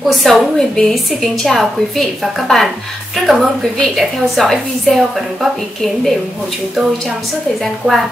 Cuộc sống huyền bí xin kính chào quý vị và các bạn. Rất cảm ơn quý vị đã theo dõi video và đóng góp ý kiến để ủng hộ chúng tôi trong suốt thời gian qua.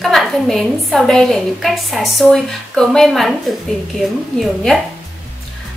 Các bạn thân mến, sau đây là những cách xả xôi cầu may mắn được tìm kiếm nhiều nhất.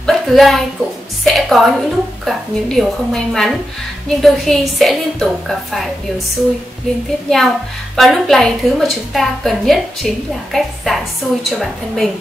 Bất cứ ai cũng sẽ có những lúc gặp những điều không may mắn, nhưng đôi khi sẽ liên tục gặp phải điều xui liên tiếp nhau. Và lúc này thứ mà chúng ta cần nhất chính là cách giải xui cho bản thân mình.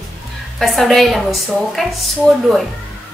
Và sau đây là một số cách xua đuổi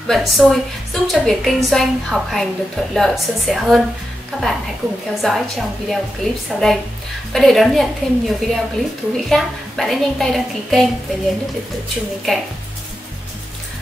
vận xui giúp cho việc kinh doanh, học hành được thuận lợi suôn sẻ hơn. Các bạn hãy cùng theo dõi trong video clip sau đây. Và để đón nhận thêm nhiều video clip thú vị khác, bạn hãy nhanh tay đăng ký kênh và nhấn nút biểu tượng chuông bên cạnh.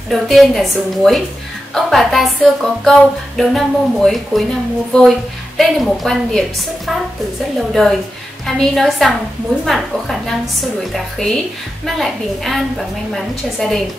Đầu tiên là dùng muối. Ông bà ta xưa có câu đầu năm mua muối, cuối năm mua vôi. Đây là một quan điểm xuất phát từ rất lâu đời. Hàm ý nói rằng muối mặn có khả năng xua đuổi tà khí, mang lại bình an và may mắn cho gia đình.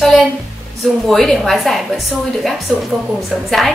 Cho nên, dùng muối để hóa giải vận xui được áp dụng vô cùng rộng rãi.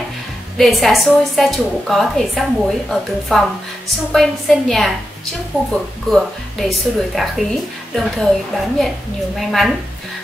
Để xả xui, gia chủ có thể rắc muối ở từng phòng, xung quanh sân nhà, trước khu vực cửa để xua đuổi tà khí, đồng thời đón nhận nhiều may mắn.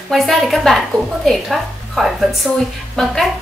Ngoài ra thì các bạn cũng có thể thoát khỏi vận xui bằng cách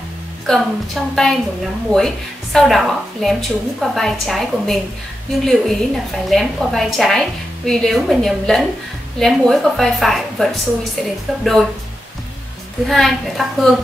cầm trong tay một nắm muối, sau đó lém chúng qua vai trái của mình. Nhưng lưu ý là phải lém qua vai trái, vì nếu mà nhầm lẫn, lém muối qua vai phải, vận xui sẽ đến gấp đôi. Thứ hai là thắp hương.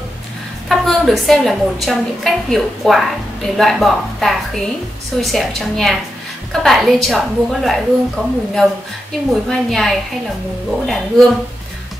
Thắp hương được xem là một trong những cách hiệu quả để loại bỏ tà khí, xui xẻo trong nhà. Các bạn nên chọn mua các loại hương có mùi nồng như mùi hoa nhài hay là mùi gỗ đàn hương.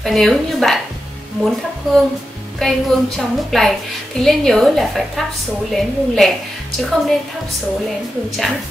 Và nếu như bạn muốn thắp hương cây hương trong lúc này thì nên nhớ là phải thắp số lén hương lẻ chứ không nên thắp số lén hương chẵn.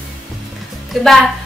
Thứ ba,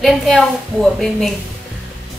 đem theo bùa bên mình.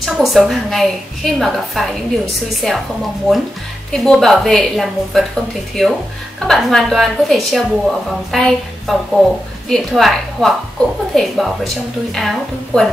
Trong cuộc sống hàng ngày, khi mà gặp phải những điều xui xẻo không mong muốn thì bùa bảo vệ là một vật không thể thiếu. Các bạn hoàn toàn có thể treo bùa ở vòng tay, vòng cổ, điện thoại hoặc cũng có thể bỏ vào trong túi áo, túi quần.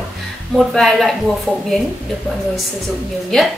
Một vài loại bùa phổ biến được mọi người sử dụng nhiều nhất.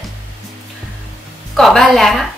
Cỏ ba lá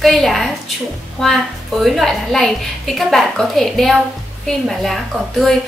Cây lá trụ hoa với loại lá này thì các bạn có thể đeo khi mà lá còn tươi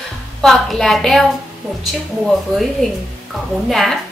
hoặc là đeo một chiếc bùa với hình cỏ bốn lá.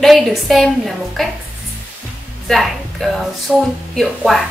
Đây được xem là một cách giải uh, hiệu quả.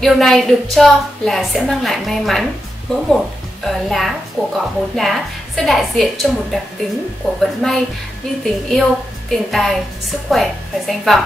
Điều này được cho là sẽ mang lại may mắn. Mỗi một uh, lá của cỏ bốn lá sẽ đại diện cho một đặc tính của vận may như tình yêu tiền tài sức khỏe và danh vọng.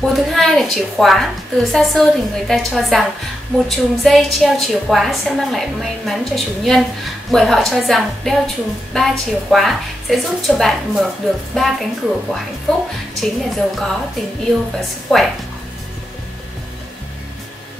Bùa thứ hai là chìa khóa. Từ xa xưa thì người ta cho rằng một chùm dây treo chìa khóa sẽ mang lại may mắn cho chủ nhân, bởi họ cho rằng đeo chùm ba chìa khóa sẽ giúp cho bạn mở được ba cánh cửa của hạnh phúc, chính là giàu có, tình yêu và sức khỏe.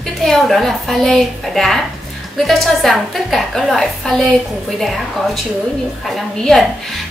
Tiếp theo đó là pha lê và đá. Người ta cho rằng tất cả các loại pha lê cùng với đá có chứa những khả năng bí ẩn,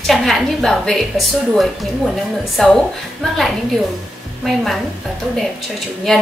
chẳng hạn như bảo vệ và xua đuổi những nguồn năng lượng xấu, mang lại những điều may mắn và tốt đẹp cho chủ nhân.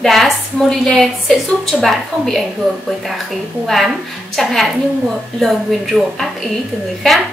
Đá Smolile sẽ giúp cho bạn không bị ảnh hưởng bởi tà khí u ám, chẳng hạn như một lời nguyền rủa ác ý từ người khác.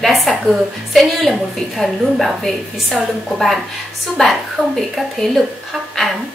Đá xà cừ sẽ như là một vị thần luôn bảo vệ phía sau lưng của bạn, giúp bạn không bị các thế lực hắc ám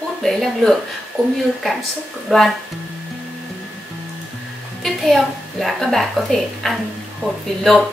hút lấy năng lượng cũng như cảm xúc cực đoan. Tiếp theo là các bạn có thể ăn hột vịt lộn.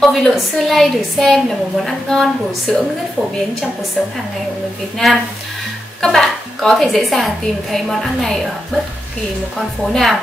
Hột vịt lộn xưa lay được xem là một món ăn ngon, bổ dưỡng rất phổ biến trong cuộc sống hàng ngày của người Việt Nam. Các bạn có thể dễ dàng tìm thấy món ăn này ở bất kỳ một con phố nào.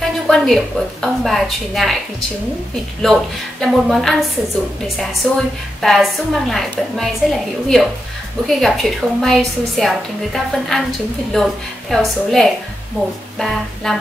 Theo như quan điểm của ông bà truyền lại thì trứng vịt lộn là một món ăn sử dụng để xả xui và giúp mang lại vận may rất là hữu hiệu. Mỗi khi gặp chuyện không may, xui xẻo thì người ta vẫn ăn trứng vịt lộn theo số lẻ 1, 3, 5.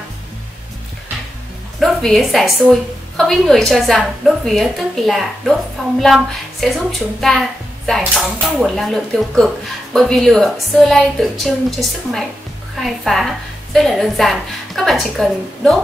Đốt vía giải xui không ít người cho rằng đốt vía, tức là đốt phong long, sẽ giúp chúng ta giải phóng các nguồn năng lượng tiêu cực. Bởi vì lửa xưa nay tượng trưng cho sức mạnh khai phá rất là đơn giản. Các bạn chỉ cần đốt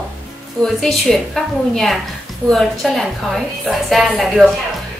vừa di chuyển khắp ngôi nhà, vừa cho làn khói tỏa ra là được.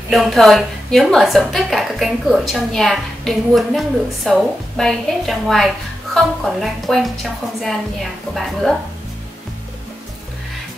Đồng thời, nhớ mở rộng tất cả các cánh cửa trong nhà để nguồn năng lượng xấu bay hết ra ngoài, không còn loanh quanh trong không gian nhà của bạn nữa.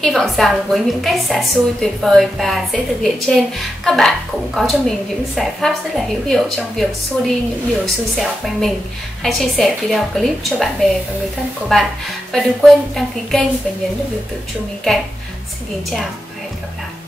Hy vọng rằng với những cách xả xui tuyệt vời và dễ thực hiện trên, các bạn cũng có cho mình những giải pháp rất là hữu hiệu trong việc xua đi những điều xui xẻo quanh mình. Hãy chia sẻ video clip cho bạn bè và người thân của bạn và đừng quên đăng ký kênh và nhấn được biểu tượng chuông bên cạnh. Xin kính chào và hẹn gặp lại.